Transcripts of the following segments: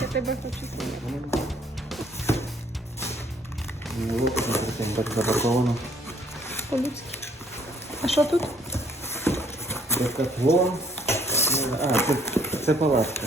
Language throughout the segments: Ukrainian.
Я тебе хочу сьогодні. Ну, от, наприклад, забарковано. По-людськи. А що тут? Декатлон. А, це, це палатка.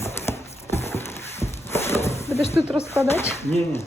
Будеш тут розкладати Ні, ні.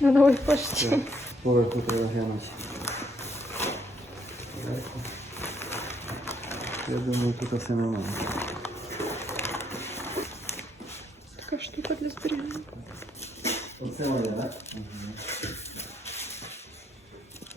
на новій пошті. Все. Поверху треба глянути. Зверху. Я думаю, тут все нормально. Така штука для зберігання. Оце моє, так?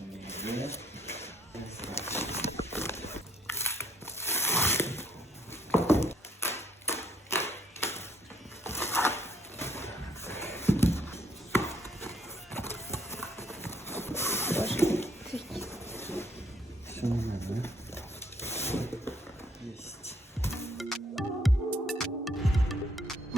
Боже,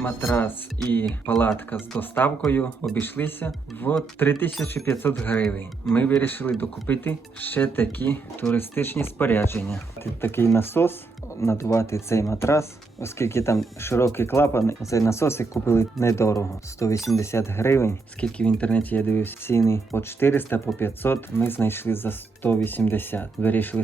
Матрас і палатка з доставкою обійшлися в 3500 гривень. Ми вирішили докупити ще такі туристичні спорядження. Такий насос надувати цей матрас, оскільки там широкий клапан, цей насосик купили недорого 180 гривень. Скільки в інтернеті я дивився ціни по 400, по 500, ми знайшли за 180. Вирішили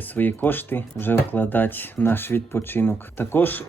свої кошти вже вкладати в наш відпочинок. Також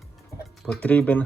потрібен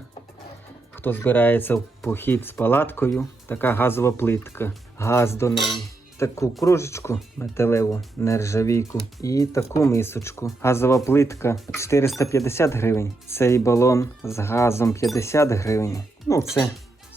хто збирається в похід з палаткою, така газова плитка, газ до неї. Таку кружечку металеву, нержавійку і таку мисочку. Газова плитка 450 гривень. Цей балон з газом 50 гривень. Ну, це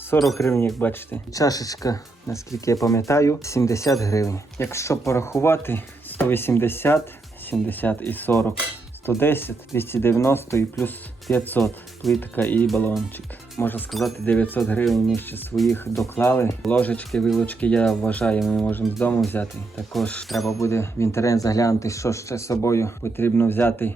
40 гривень, як бачите. Чашечка, наскільки я пам'ятаю, 70 гривень. Якщо порахувати, 180, 70 і 40, 110, 290 і плюс 500 плитка і балончик. Можна сказати, 900 гривень ми ще своїх доклали. Ложечки, вилочки, я вважаю, ми можемо з дому взяти. Також треба буде в інтернет заглянути, що ще з собою потрібно взяти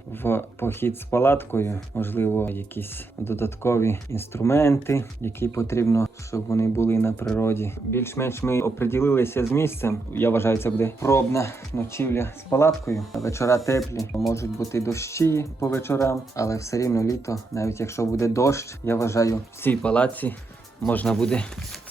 в похід з палаткою. Можливо, якісь додаткові інструменти, які потрібно, щоб вони були на природі. Більш-менш ми оприділилися з місцем. Я вважаю, це буде пробна ночівля з палаткою. Вечора теплі, можуть бути дощі по вечорам, але все рівно літо, навіть якщо буде дощ, я вважаю, в цій палаці можна буде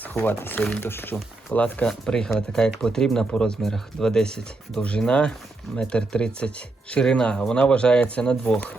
сховатися від дощу. Палатка приїхала така, як потрібна по розмірах. 2,10 довжина, 1,30 м ширина. Вона вважається на двох.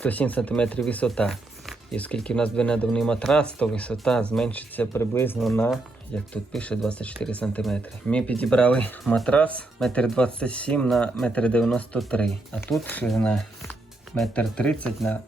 107 см висота. І оскільки в нас двонадувний матрас, то висота зменшиться приблизно на, як тут пише, 24 см. Ми підібрали матрас 1,27 м на 1,93 м. А тут ширина 1,30 м на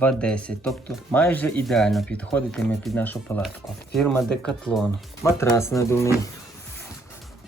2,10. Тобто майже ідеально підходитиме під нашу палатку. Фірма Decathlon. Матрас надувний,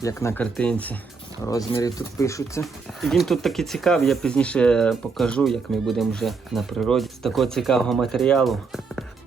як на картинці. Розміри тут пишуться. Він тут такий цікавий, я пізніше покажу, як ми будемо вже на природі. З такого цікавого матеріалу.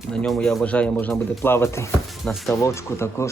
На ньому, я вважаю, можна буде плавати на ставочку також.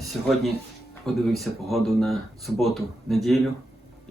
Сьогодні подивився погоду на суботу, неділю.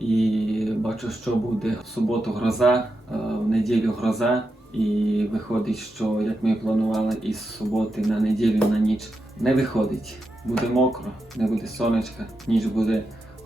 І бачу, що буде в суботу гроза, е, в неділю гроза. І виходить, що як ми планували із суботи на неділю на ніч, не виходить. Буде мокро, не буде сонечка, ніч буде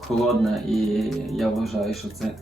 холодна, і я вважаю, що це е,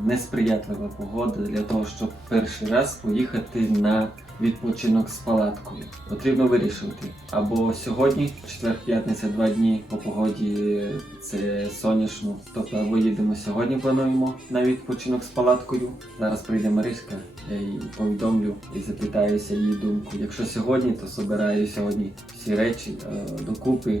несприятлива погода для того, щоб перший раз поїхати на відпочинок з палаткою. Потрібно вирішувати. Або сьогодні, четвер, п'ятниця, два дні по погоді це сонячно. Тобто або їдемо сьогодні, плануємо на відпочинок з палаткою. Зараз прийде Маришка, я їй повідомлю і запитаюся її думку. Якщо сьогодні, то собираю сьогодні всі речі е, докупи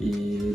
і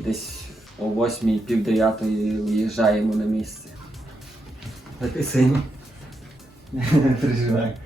десь о восьмій, пів дев'ятої виїжджаємо на місце. Записуємо. Не переживай.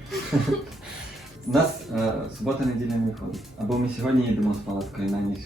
У нас е, субота неділя не виходить. Або ми сьогодні їдемо з палаткою на ніч.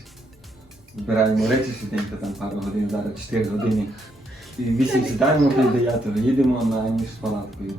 Збираємо речі швиденько, там пару годин, зараз 4 години. І 8 сідаємо пів 9 їдемо на ніч з палаткою.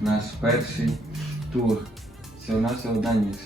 Наш перший тур. Всього на всього одна ніч.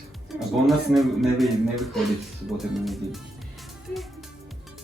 Або у нас не, не, не виходить з суботи на неділю.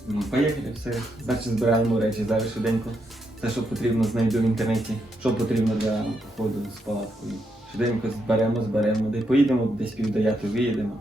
Ну, поїхали, все. Значить збираємо речі. Зараз швиденько. Все, що потрібно, знайду в інтернеті. Що потрібно для походу з палаткою. Швиденько зберемо, зберемо, де поїдемо, десь пів дев'ятої виїдемо.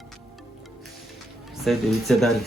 Все, дивіться далі.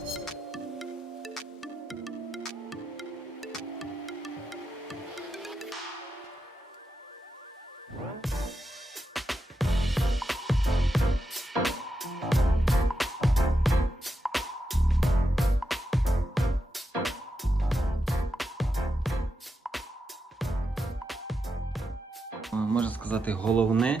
Сказати, головне,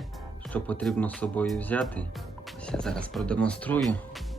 що потрібно з собою взяти. Я зараз продемонструю.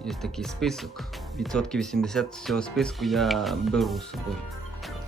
Є такий список. Відсотків 80 з цього списку я беру з собою.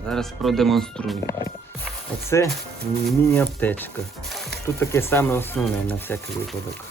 Зараз продемонструю. Оце міні-аптечка. Тут таке саме основне на всякий випадок.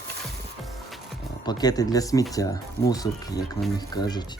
Пакети для сміття, мусорки, як на них кажуть.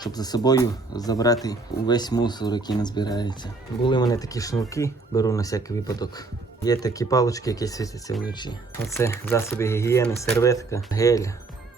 Щоб за собою забрати увесь мусор, який назбирається. Були в мене такі шнурки, беру на всякий випадок. Є такі палочки, які світяться вночі. Оце засоби гігієни, серветка, гель,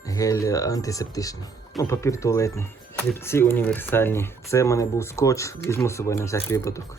гель антисептичний. Ну, папір туалетний. Хлібці універсальні. Це в мене був скотч, візьму з собою на всякий випадок.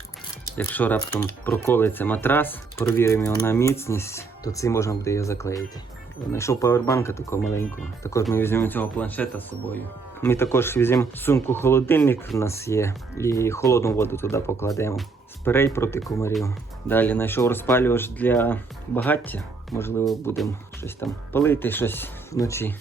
Якщо раптом проколиться матрас, провіримо його на міцність, то цим можна буде його заклеїти. Знайшов павербанка такого маленького. Також ми візьмемо цього планшета з собою. Ми також візьмемо сумку холодильник в нас є і холодну воду туди покладемо. Спрей проти комарів. Далі знайшов розпалювач для багаття. Можливо, будемо щось там палити щось вночі.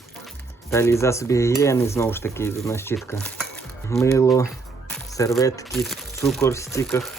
Далі засоби гігієни, знову ж таки, у нас чітка. Мило, серветки, цукор в стіках.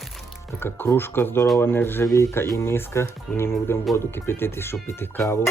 Така кружка здорова, нержавійка і миска. В ній ми будемо воду кипятити, щоб пити каву.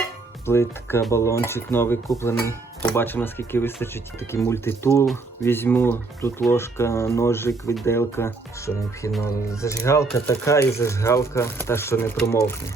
Плитка, балончик новий куплений. Побачимо, наскільки вистачить. Такий мультитул візьму. Тут ложка, ножик, виделка. Що необхідно? Зажигалка така і зажигалка, та що не промовкне.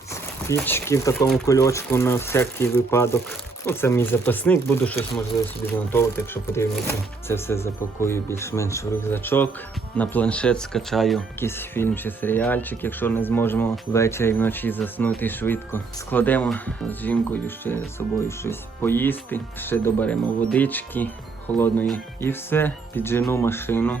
Пічки в такому кульочку на всякий випадок. Оце мій запасник, буду щось можливо собі заготовити, якщо потрібно. Це все запакую більш-менш в рюкзачок. На планшет скачаю якийсь фільм чи серіальчик, якщо не зможемо ввечері вночі заснути швидко. Складемо з жінкою ще з собою щось поїсти, ще доберемо водички. Холодної і все, піджену машину,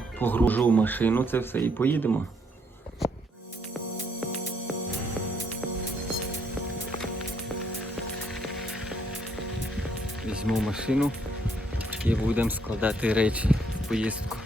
погружу машину, це все і поїдемо. Візьму машину і будемо складати речі в поїздку.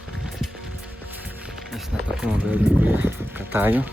Ось на такому велику я катаю.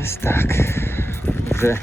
Ось так. Вже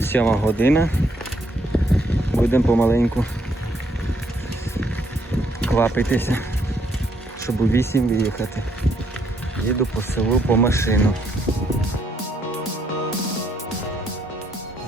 сьома година. Будемо помаленьку квапитися, щоб у вісім виїхати. Їду по селу по машину.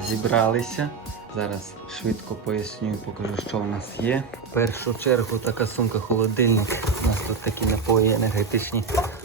Зібралися. Зараз швидко поясню покажу, що в нас є. В першу чергу така сумка холодильник. У нас тут такі напої енергетичні,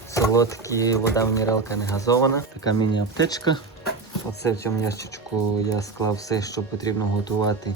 солодкі, вода мінералка не газована. Така міні-аптечка. Оце в цьому ящичку я склав все, що потрібно готувати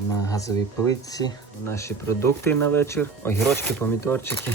на газовій плитці. Наші продукти на вечір. Огірочки, помідорчики.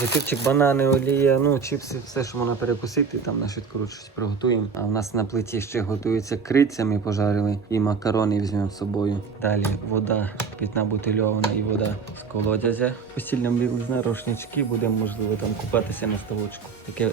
Затипчик, банани, олія, ну, чіпси, все, що можна перекусити, там на швидко щось приготуємо. А в нас на плиті ще готуються криця, ми пожарили і макарони візьмемо з собою. Далі вода питна бутильована і вода з колодязя. Постільна білизна, рушнички, будемо, можливо, там купатися на ставочку. Таке е,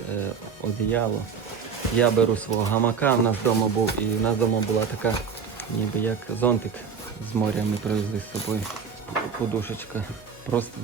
одіяло. Я беру свого гамака, в нас вдома був, і в нас вдома була така, ніби як зонтик з моря ми привезли з собою. Подушечка. Просто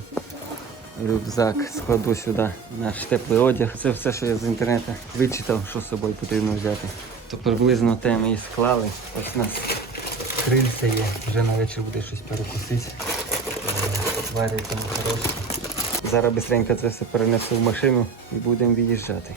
рюкзак складу сюди наш теплий одяг. Це все, що я з інтернету вичитав, що з собою потрібно взяти. То приблизно те ми і склали. Ось у нас крильця є. Вже на вечір буде щось перекусити. Варі там хороше. Зараз швидко це все перенесу в машину і будемо від'їжджати.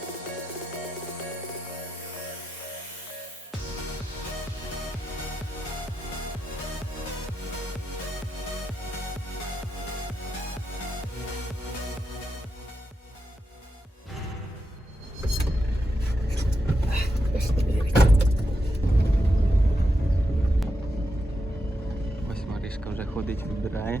Трішки вже ходить, вибирає.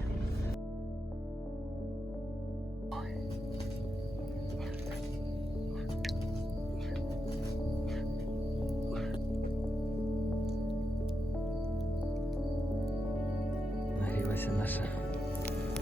Нагрілася наша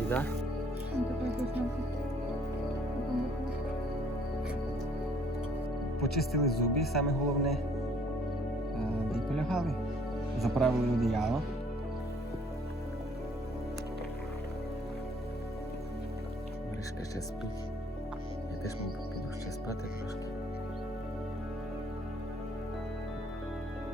їда. Почистили зуби, саме головне, де полягали, заправили одіяло. Маришка ще спить. Я теж, мабуть, піду ще спати трошки.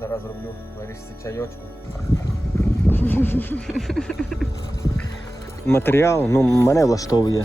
Зараз роблю вирішці чайочку. Матеріал, ну, мене влаштовує.